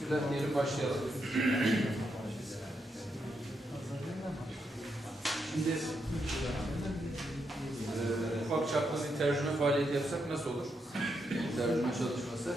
Bismillah diyelim başlayalım. Şimdi eee, ufak çaplı bir tercüme faaliyeti yapsak nasıl olur? Tercüme çalışması.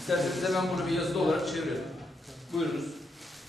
İsterseniz hemen bunu bir yazılı olarak çevirelim. Buyurunuz.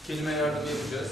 Kelime yardımı yapacağız.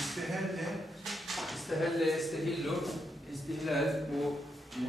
İstihelle İstehelle, istehillu, istihlal bu eee,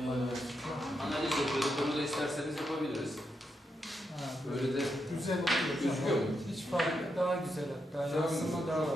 analiz yapıyoruz. Bunu da isterseniz yapabiliriz. Ha, Böyle de Güzel oluyor. Gözüküyor mu? Hiç fark yok. Daha güzel hatta. Yansıma daha var.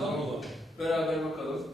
Tamam. Beraber bakalım.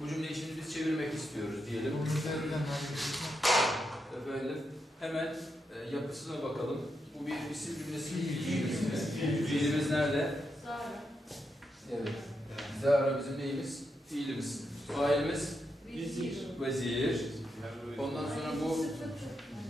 Bu cümleyi şimdi biz çevirmek istiyoruz diyelim. Bunun üzerinden. Efendim hemen e, yapısına bakalım. Bu bir isim cümlesi fiilimiz mi? Fiilimiz nerede? Zara. Evet. Zara bizim neyimiz? Fiilimiz. Failimiz Vizir. vezir. Ondan sonra bu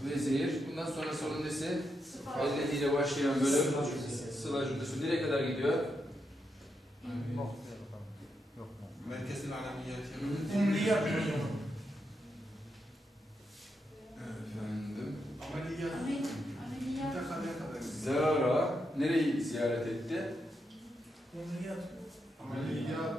vezir. Bundan sonra sonun nesi? Sıfat. Elleriyle başlayan bölüm sıla cümlesi. Nereye kadar gidiyor? Yok. Yok. merkezin alamiyeti. Umliyat. Efendim. Ameliyat. Amel- Ameliyat. Zara nereyi ziyaret etti? Umliyat. Ameliyat.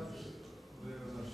Buraya kadar.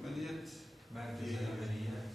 Ameliyat. Merkezi ameliyat.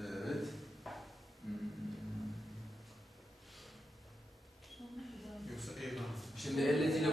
Evet. Hmm. Yoksa evlan. Şimdi elletiyle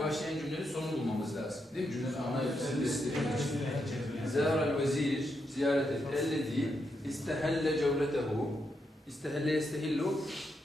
sonunu bulmamız lazım. Değil mi? Cümlenin ana yapısını istediğimiz için. Zâral vezir ziyaret et. Ellezi istehelle cevletehu. İstehelle yestehillu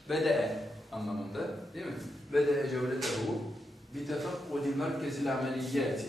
bede'e anlamında. Değil mi? Bede'e cevletehu bitefakkudi merkezil ameliyati.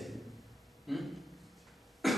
Hı?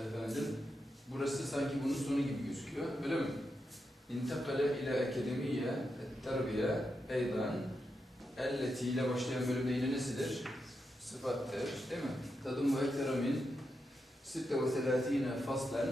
Efendim, burası sanki bunun sonu gibi gözüküyor. Öyle mi? İntekale ile akademiye terbiye eydan elleti ile başlayan bölümde yine nesidir? Sıfattır. Değil mi? Tadum ve teramin sitte ve selatine faslen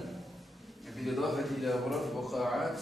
bil idafeti ila guraf vukaat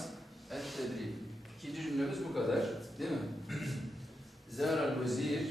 et tedrib. İkinci cümlemiz bu kadar. Değil mi? Zâral vezir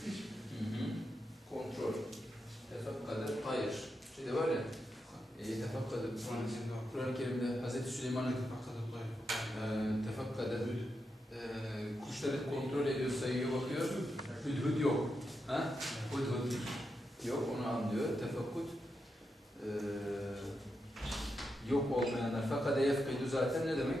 zaten ne demek?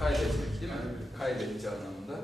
Kaybetmek değil mi? Kaybetti anlamında.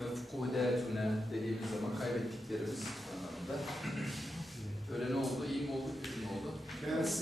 Mefkudatuna dediğimiz zaman kaybettiklerimiz anlamında. Öyle ne oldu? İyi mi oldu? Kötü mü oldu?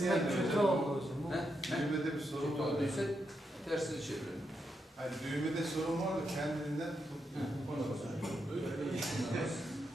Yani kötü oldu hocam. Düğmede bir sorun Kötü var. olduysa tersini çevirelim. Hani düğmede sorun var da kendiliğinden Hı, ona bakalım.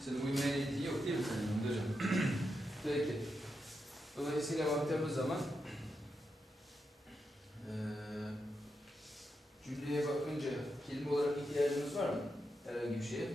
Senin uymaya niyetin yok değil mi senin hocam? Peki. Dolayısıyla baktığımız zaman eee cümleye bakınca kelime olarak ihtiyacımız var mı? Herhangi bir şeye.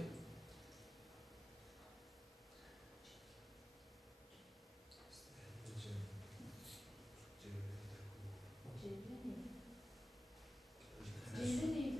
Cevri neydi?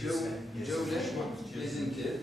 Cev, cevle, gezinti.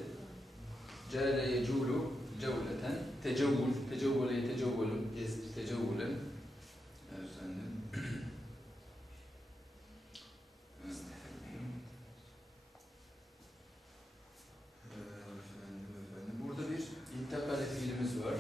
Cale yeculu cevleten. Tecevvül, tecevvüle yetecevvülü, gez, tecevvülen. Efendim. Efendim, efendim. Burada bir intakale fiilimiz var.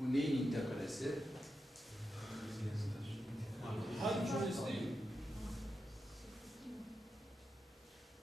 Bu neyin intakalesi? Hal cümlesi değil.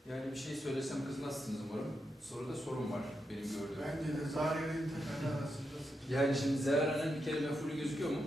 Yani bir şey söylesem kızmazsınız umarım. Soruda sorun var benim gördüğüm. Bence de zahirin tekalli arasında sıkıntı. Yani şimdi Zehra'nın bir kere mefulü gözüküyor mu?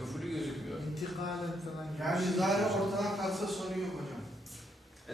Mefulü gözükmüyor. İntikalen falan gibi. Yani zahir ortadan kalksa sorun yok hocam.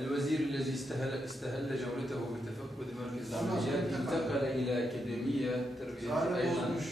الوزير الذي استهل استهل جولته بتفقد مركز Tamam, العمليات sonra انتقل إلى أكاديمية تربية Zahir أيضا bozmuş.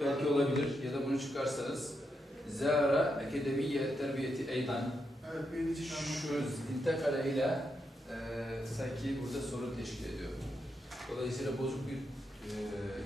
belki olabilir ya da bunu çıkarsanız زار أكاديمية تربية أيضا Evet beni çıkarmak. şu intakale ile e, sanki burada sorun teşkil ediyor. Dolayısıyla bozuk bir e,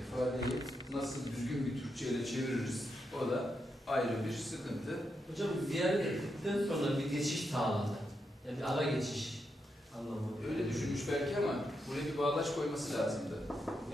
ifadeyi nasıl düzgün bir Türkçe ile çeviririz o da ayrı bir sıkıntı. Hocam ziyaret ettikten sonra bir geçiş sağlandı. Yani bir ara geçiş anlamında. Öyle düşünmüş belki ama buraya bir bağlaç koyması lazımdı.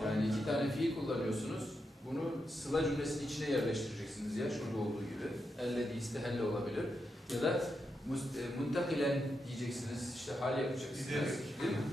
Yani iki tane fiil kullanıyorsunuz. Bunu sıla cümlesinin içine yerleştireceksiniz ya şurada olduğu gibi. Elle istehelle olabilir. Ya da muntakilen diyeceksiniz. işte hal yapacaksınız. Giderek. Değil mi?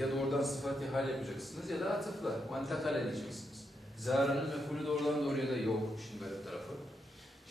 Ya- da oradan sıfatı hal yapacaksınız ya da atıfla. Vantakale diyeceksiniz. Zara'nın mefulü doğrudan doğruya da yok şimdi böyle tarafı.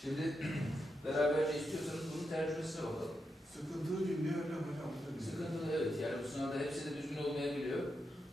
Şimdi beraberce istiyorsanız bunun tercümesine bakalım. Sıkıntılı cümle öyle hocam. Sıkıntılı evet yani bu sınavda hepsi de düzgün olmayabiliyor.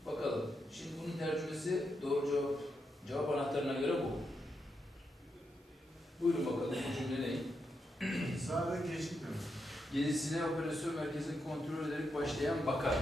Bakalım. Şimdi bunun tercümesi doğru cevap, cevap anahtarına göre bu. Buyurun bakalım bu cümle ne? Sağda geçmiyor. Gezisine operasyon merkezini kontrol ederek başlayan bakar.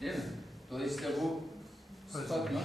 Değil mi? Dolayısıyla bu sıfat mı?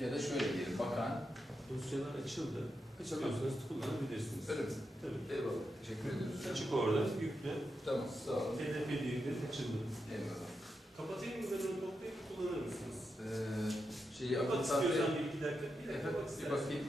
Ya da şöyle diyelim bakan. Dosyalar açıldı. Açamıyorsanız kullanabilirsiniz. Öyle mi? Tabii. Eyvallah. Teşekkür ediyoruz. Açık orada, yükle. Tamam sağ olun. TDP değildir, açıldı. Eyvallah. Kapatayım mı ben onu toplayıp kullanır mısınız? Ee, şeyi Kapat istiyorsan bir iki dakika. Bir dakika bir bakayım.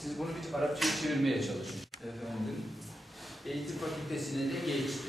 Siz bunu bir Arapçaya çevirmeye çalışın. Efendim. Eğitim fakültesine de geçti.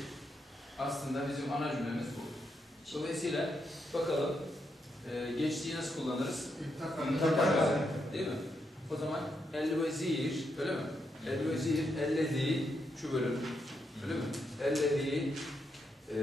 Aslında bizim ana cümlemiz bu. Dolayısıyla bakalım e, geçtiği nasıl kullanırız? İntakal. Değil mi? O zaman el vezir, öyle mi? El vezir, ellezi, şu bölüm, öyle mi? Ellezi e,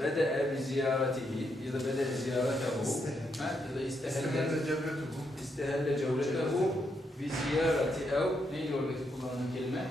bede'e bi ziyaretihi ya da bede'e ziyaretehu ya da istehelle cebretuhu. İstehelle cevletehu bi ziyareti ev neydi oradaki kullanılan kelime?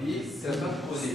Bi tefakkudi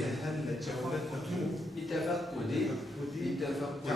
bi tefakkudi bi tefakkudi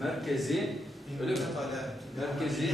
merkezi öyle mi? Merkezi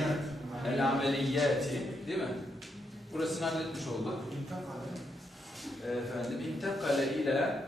el ameliyati değil mi? Burasını halletmiş olduk. Efendim intakale ile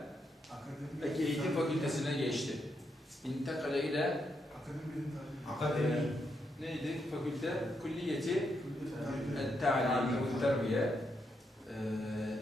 Peki eğitim fakültesine geçti. İntakale ile Akademi. neydi fakülte? Kulliyeti التعليم والتربية آه،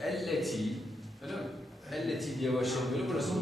التي öyle mi? Elleti diye başlayan bölüm burası mı?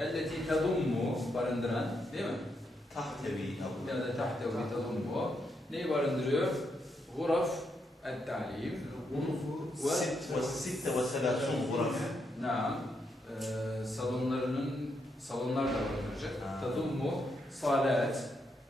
Elleti tadummu barındıran değil mi? تحتوي أو Ya da tahtevi tadummu neyi barındırıyor? Guraf el-ta'lim ست والستة وثلاثون غرفة Naam Ee, salonlarının salonlar da barındıracak. Ha. Tadummu salat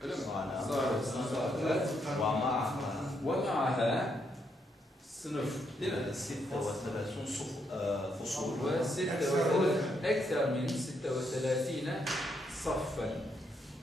öyle mi? صالات Salat, salat ومعها ve ma'aha sınıf değil mi? ستة وثلاثون صف- آه، فصول وستة أكثر من 36 صفا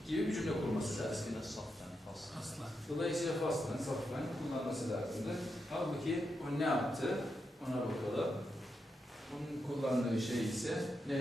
gibi bir cümle kurması lazım. أسئلة صفا فصل Dolayısıyla faslan, saflan kullanması lazımdı. Halbuki o ne yaptı? Ona bakalım. Onun kullandığı şey ise ne?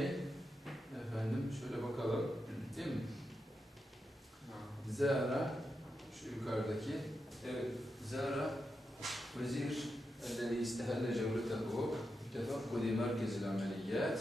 Efendim şöyle bakalım. Değil mi? Zara şu yukarıdaki evet Zara vezir ellezî istehelle cevretehu tefakkudi merkezil ameliyat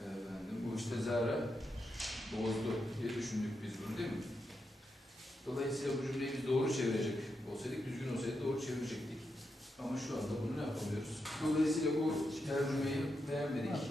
efendim bu işte Zara bozdu diye düşündük biz bunu değil mi? Dolayısıyla bu cümleyi biz doğru çevirecek olsaydık, düzgün olsaydı doğru çevirecektik. Ama şu anda bunu yapamıyoruz? Dolayısıyla bu tercümeyi beğenmedik.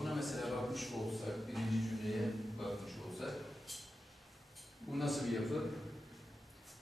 Buna mesela bakmış olsak, birinci cümleye bakmış olsak, bu nasıl bir yapı?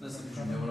Nasıl bir cümle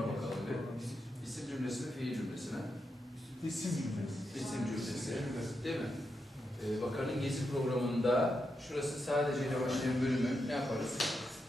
Evet. İsim cümlesi mi, fiil cümlesi? İsim cümlesi. İsim cümlesi. Değil mi? Ee, bakanın gezi programında şurası sadece ile başlayan bölümü ne yaparız?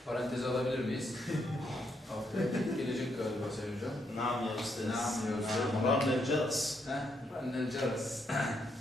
Parantez alabilir miyiz? Haftaya gelecek galiba Sayın Hocam. Ne yapıyoruz? Ne yapıyoruz? Rannel Caras. Rannel Caras.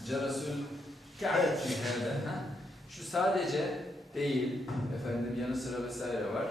Carasül Ka'at Şu sadece değil, efendim yanı sıra vesaire var.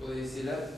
Dolayısıyla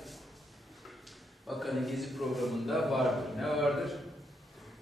Bakanın gezi programında vardır. Ne vardır?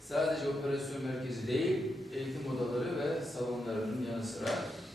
Sadece operasyon merkezi değil, eğitim odaları ve salonlarının yanı sıra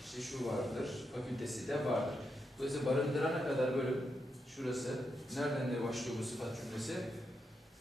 işte şu vardır, fakültesi de vardır. Dolayısıyla barındırana kadar bölüm, şurası, nereden de başlıyor bu sıfat cümlesi?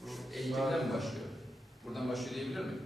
Bu eğitimden mi başlıyor? Buradan başlıyor diyebilir miyim?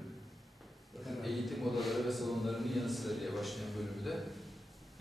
Bakın eğitim odaları ve salonlarının yanı sıra diye başlayan bölümü de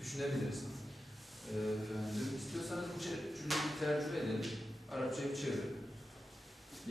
düşünebiliriz. Ee, efendim, istiyorsanız bu çe- cümleyi tercüme edelim. Arapçaya çevirin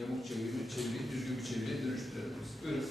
yamuk çeviri, çeviri, düzgün bir çeviriye dönüştürebiliriz. Buyurun.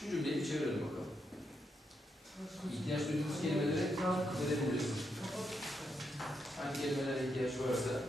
Şu cümleyi bir çevirelim bakalım. İhtiyaç duyduğumuz kelimelere verebiliriz. Hangi kelimelere ihtiyaç varsa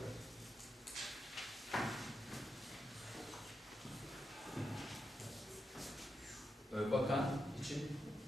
ee, bakan için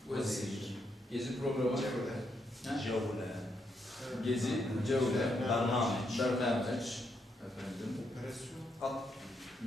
vazir. Gezi programı. Cevle. Gezi, cevle. Bernameç. Bernameç.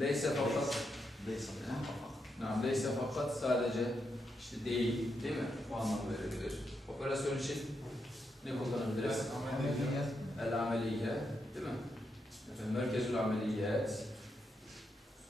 Leyse fakat. Leyse fakat. Nam leyse fakat sadece işte değil, değil mi? Bu anlam verebilir. Operasyon için ne kullanabiliriz? El ameliye, değil mi? Efendim, merkezül ameliyet.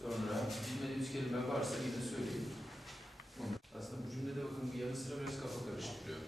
Sonra bilmediğimiz kelime varsa yine söyleyeyim. Aslında bu cümlede bakın bu yanı sıra biraz kafa karıştırıyor.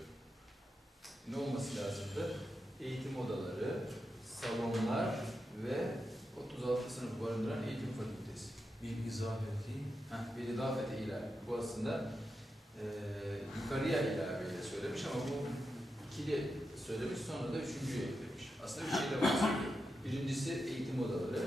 Ne olması lazımdı? Eğitim odaları, salonlar ve 36 sınıf barındıran eğitim fakülteleri bir izafeti heh, bir idafeti ila bu aslında e, yukarıya ilaveyle söylemiş ama bu ikili söylemiş sonra da üçüncüye eklemiş. Aslında bir şeyle bahsediyor. Birincisi eğitim odaları,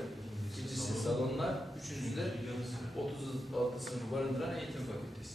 ikincisi salonlar, üçüncüsü de 36 sınıfı barındıran eğitim fakültesi.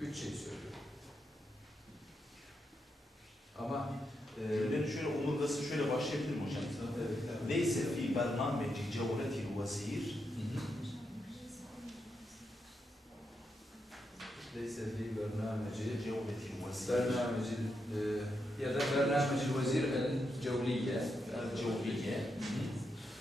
Üç şey söylüyor. Ama e, Cümlenin şöyle omurgası şöyle başlayabilir mi hocam? Evet. Neyse fi bernamme cice uleti vazir ليس في برنامج جولتي الوزير برنامج آه، يضع برنامج الوزير الجولية. الجولية.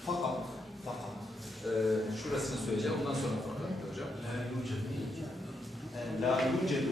فقط فقط. آه، شو رسم السويجة وما صنع فقط لا يوجد. لا يوجد.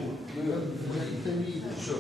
شو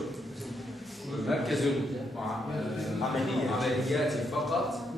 مركز عملية آه، عمليات فقط.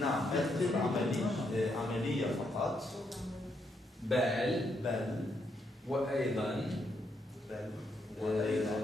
نعم عملية عملية فقط. بل بل. e, وأيضا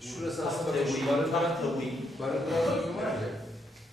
şurası aslında تحتوي şu barındıran تحتوي barındıran bölümü var ya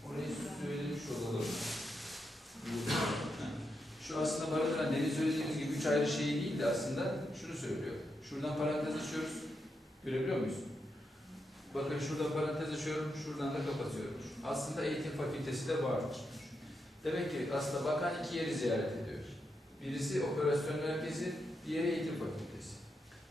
orayı söylemiş olalım. Şu aslında barındıran demin söylediğimiz gibi üç ayrı şey değil de aslında şunu söylüyor. Şuradan parantez açıyoruz. Görebiliyor muyuz? Bakın şuradan parantez açıyorum, şuradan da kapatıyorum. Aslında eğitim fakültesi de vardır. Demek ki aslında bakan iki yeri ziyaret ediyor. Birisi operasyon merkezi, Diğeri eğitim fakültesi.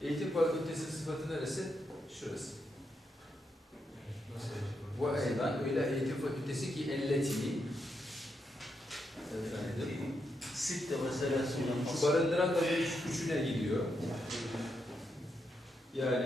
Eğitim fakültesi sıfatı neresi? Şurası. Bu aydan öyle eğitim fakültesi ki elleti. Efendim. Sitte mesela Şu barındıran da üç, üçüne gidiyor. Yani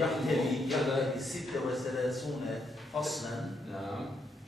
yahdevi ya da sitte mesela aslen.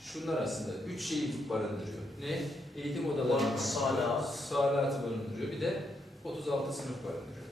Şunlar aslında üç şeyi barındırıyor. Ne? Eğitim odaları. Salat. Salat barındırıyor. Bir de 36 sınıf barındırıyor.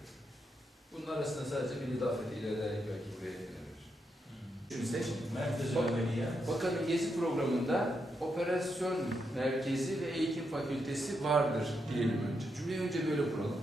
Bunlar arasında sadece bir idafeti ile ederek belki Bak- ameliye. Bakanın gezi programında operasyon merkezi ve eğitim fakültesi vardır diyelim önce. Cümleyi önce böyle kuralım.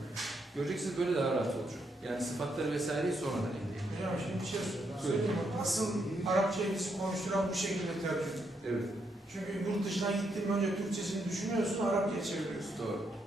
Göreceksiniz böyle daha rahat olacak. Yani sıfatları vesaireyi sonradan ekleyin. Hocam şimdi bir şey söyleyeyim. Asıl Arapçayı bizi konuşturan bu şekilde tercüme. Evet. Çünkü yurt dışına gittiğin önce Türkçesini düşünüyorsun, Arapçaya çeviriyorsun. Doğru.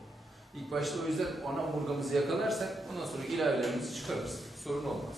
İlk başta o yüzden ana omurgamızı yakalarsak ondan sonra ilavelerimizi çıkarırız. Sorun olmaz.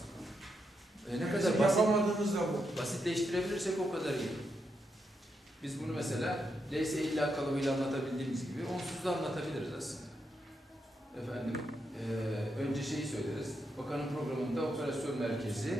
E ne kadar basit, yapamadığımız da bu. basitleştirebilirsek o kadar iyi. Biz bunu mesela leyse illa kalıbıyla anlatabildiğimiz gibi onsuz da anlatabiliriz aslında. Efendim, eee, önce şeyi söyleriz. Bakanın programında operasyon merkezi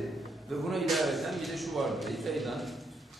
ve buna ilaveten bir de şu vardı. Eydan,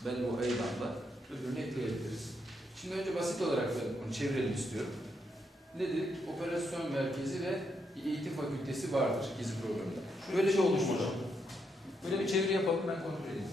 ben bu eydanla öbürünü ekleyebiliriz. Şimdi önce basit olarak ben bunu çevirelim istiyorum. Nedir? Operasyon merkezi ve eğitim fakültesi vardır gezi programında. Böyle bir oluşmuş. Böyle bir çeviri yapalım ben kontrol edeyim.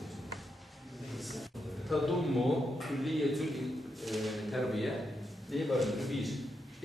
Tadummu külliyetül e, terbiye neyi barındırır? Bir,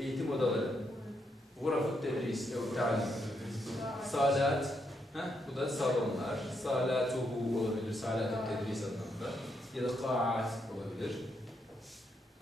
eğitim odaları. Gurafut tedris, talim. Salat, heh, bu da salonlar. Salatuhu olabilir, salat tedris anlamında. Ya da kaat olabilir.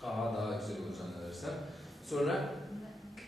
Kaa daha güzel olur zannedersem. Sonra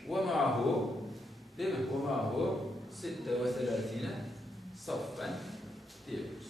ve ma'hu değil mi? Ve ma'hu sitte ve selatine saffen diyebiliriz.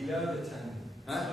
İlaveten. Ha?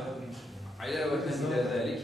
Alaveten ila zalik.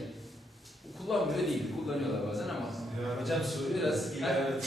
Kullanmıyor değil, kullanıyorlar bazen ama Ya hocam soruyor. Biraz- İlaveten.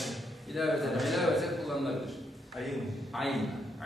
ilaveten, ilaveten kullanılabilir. أيوه Ayn,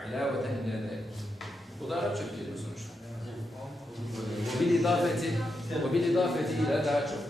ilaveten ila zalik. Bu da Arapça bir kelime sonuçta. Ve bil idafeti, ve bil idafeti ile daha çok kullanıyorlar.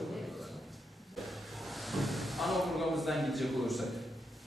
Ana omurgamızdan gidecek olursak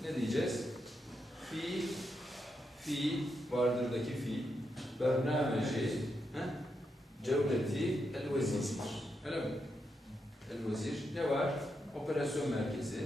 ne diyeceğiz? Fi, fi, vardırdaki fi, bernameci, he? cevleti el vezir. Öyle mi? El vezir. Ne var? Operasyon merkezi.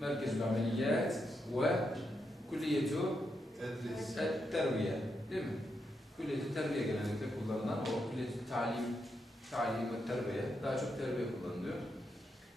Merkezül ameliyat ve kulliyetu Tedris. et terbiye. Değil mi? Kulliyeti terbiye genellikle kullanılan o kulliyeti talim, talim ve terbiye. Daha çok terbiye kullanılıyor.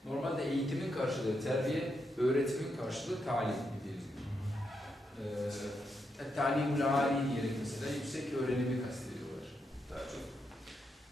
Normalde eğitimin karşılığı terbiye, öğretimin karşılığı talim bildiğiniz gibi. Ee, talimul ali diyerek mesela yüksek öğrenimi kastediyorlar daha çok.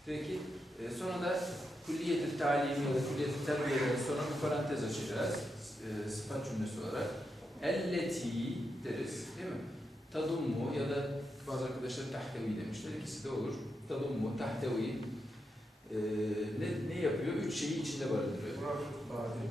Peki e, sonra da kulliyeti talim ya da kulliyeti terbiyeden sonra bir parantez açacağız. E, sıfat cümlesi olarak. Elleti deriz değil mi? Tadummu ya da bazı arkadaşlar tahtevi demişler. İkisi de olur. Tadummu, tahtevi e, şeyi içinde barındırıyor.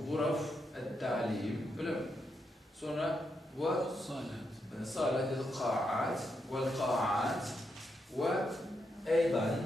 Guraf, et-talim, öyle mi? Sonra ve صالة القاعات والقاعات وأيضا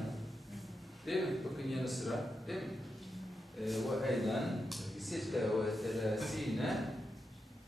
değil mi? Bakın yanı sıra değil mi? Ve eydan sitte ve telasine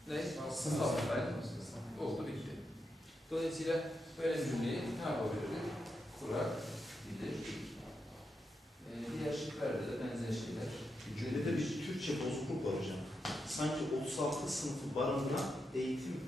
ne? Saffen oldu bitti. Dolayısıyla böyle cümleyi ne yapabiliriz? Kurabilir. Ee, diğer şıklarda da benzer şeyler. Cümlede bir Türkçe bozukluk var hocam. Sanki 36 sınıfı barındıran eğitim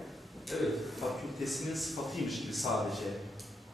Evet. fakültesinin sıfatıymış gibi sadece.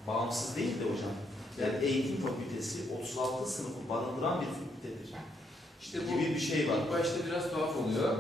Bağımsız değil de hocam. Yani eğitim fakültesi 36 sınıfı barındıran bir fakültedir. İşte bu gibi bir şey var. İlk başta biraz tuhaf oluyor.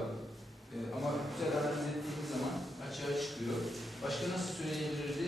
Ee, ama güzel analiz ettiğimiz zaman açığa çıkıyor. Başka nasıl söyleyebilirdi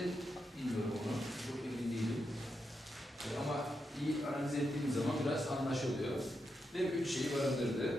bilmiyorum onu. Çok emin değilim. Ee, ama iyi analiz ettiğimiz zaman biraz anlaşılıyor. Ve üç şeyi barındırdı.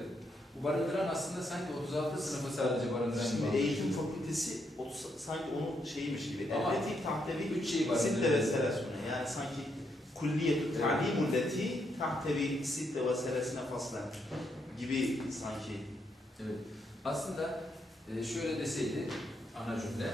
Bu barındıran aslında sanki 36 sınıfı sadece barındıran Şimdi gibi eğitim fakültesi o- sanki onun şeyiymiş gibi. Elleti tahtevi Üç şeyi ve barındırıyor. selesune. Yani sanki kulliyetü ta'limul leti tahtevi sitte ve selesine faslen gibi sanki. Evet. Aslında e, şöyle deseydi ana cümle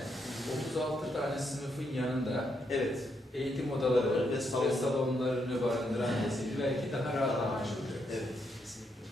36 tane sınıfın yanında Evet. Eğitim odaları Ve ve salon. salonlarını barındıran deseydi belki daha rahat anlaşılacak. Evet.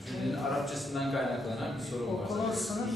Cümlenin Arapçasından kaynaklanan bir sorun var.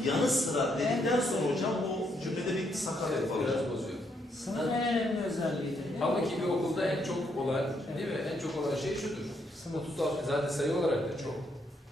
Yanı sıra dedikten sonra hocam o cümlede bir sakarlık Evet, var biraz bozuyor. sınıf en önemli özelliğidir. değil mi? Halbuki bir okulda en çok olan, değil mi? En çok olan şey şudur. Sınıf. 36 zaten sayı olarak da çok.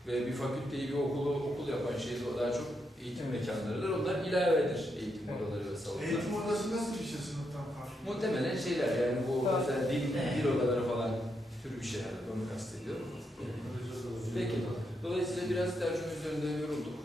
Ve bir fakülteyi, bir okulu okul yapan şey de daha çok eğitim mekanlarıdır. Onlar ilavedir eğitim odaları ve salonlar. Eğitim odası nasıl bir şey? Muhtemelen şeyler yani bu mesela dil, dil odaları falan tür bir şey herhalde onu kastediyorum. Peki. Dolayısıyla biraz tercüme üzerinde yorulduk.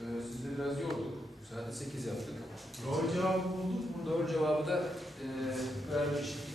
Ee, sizi de biraz yorduk. Saat 8 yaptık. Doğru cevabı bulduk mu? Doğru cevabı da e, vermiştik.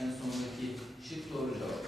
En sondaki şık doğru cevap.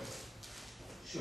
Şu.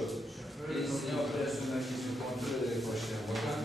Kendisine operasyon merkezini kontrol ederek başlayan bakan,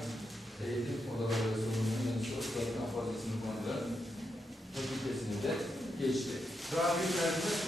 eğitim odaları ve sorumluluğun yanı sıra fazlasını kullanan fakültesini de geçti. Rahil vermez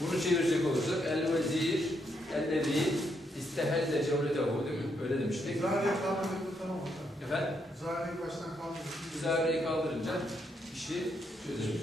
Bunu çevirecek olursak el vezir ellezi istehelle cevletehu değil mi? Öyle demiştik. Zareyi kaldırdık mı tamam mı? Efendim? Zareyi baştan kaldırdık. Zareyi kaldırınca işi çözeriz.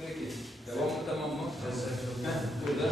Peki. Devam mı tamam mı? Heh, Burada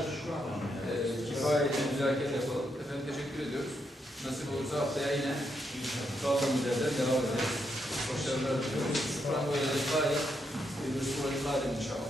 e, kifayetli müzakere yapalım. Efendim teşekkür ediyoruz. Nasip olursa haftaya yine kaldığımız yerden devam ederiz. Başarılar diliyoruz. Şükran ve liqa'ya. Bir Resulü inşallah.